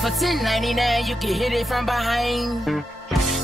For 10.99, you can hit it from behind.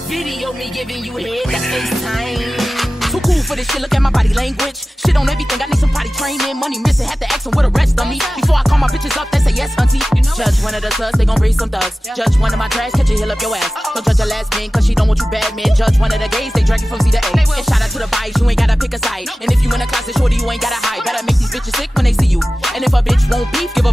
Video me giving you head, that's FaceTime. Too cool for this shit, look at my body language. Shit on everything, I need some potty training. Money missing, had to ask them what the rest of me. Before I call my bitches up, they say yes, hunty. Judge one of the thugs, they gon' raise some thugs. Judge one of my trash, catch a heel up your ass. Don't judge a last man, cause she don't want you bad man. Judge one of the gays, they drag you from C to A. And shout out to the vibes, you ain't gotta pick a side. And if you in a closet, shorty, you ain't gotta hide. Better make these bitches sick when they see you. And if a bitch won't beef, give a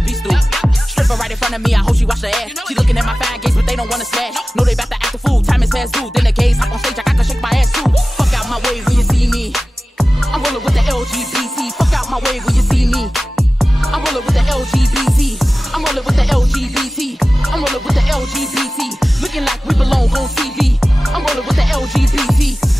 beef stew. Stripper right in front of me, I hope she wash her ass. She looking at my fine gays, but they don't wanna smash. Know they bout to act a fool, time is fast food. Then the gays hop on stage, I got to shake my ass too. Fuck out my way when you see me. I'm rolling with the LGBT. Fuck out my way when you see me. I'm rolling with the LGBT. I'm rolling with the LGBT. I'm rolling with the LGBT. Looking like we belong on TV. I'm rolling with the LGBT.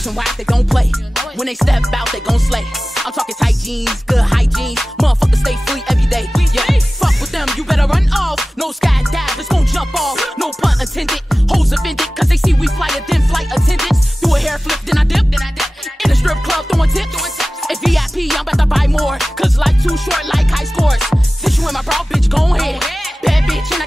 Fashion wise, they gon' play. When they step out, they gon' slay. I'm talking tight jeans, good hygiene. Motherfuckers stay free every day. Yeah, fuck with them, you better run off. No skydive, it's gon' jump off. No pun intended. Hoes offended, cause they see we fly a dim flight attendants. Do a hair flip, then I dip, then I dip. In the strip club, throwing tips. At VIP, I'm about to buy more. Cause life too short, like high scores. Tissue in my bra, bitch, go ahead. Bad bitch, and I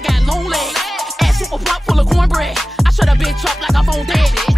got long legs. Ass super plump, full of cornbread. I shut a bitch up like I'm phone dead.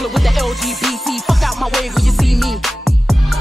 Rolling with the LGBT. Fuck out my way when you see me.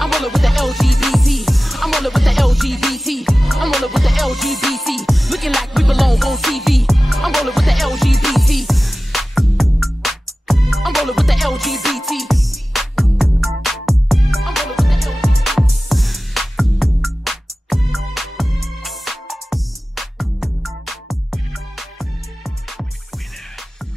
I'm rolling with the LGBT. I'm rolling with the LGBT. I'm rolling with the LGBT. Looking like we belong on TV.